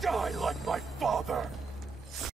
Die like my father!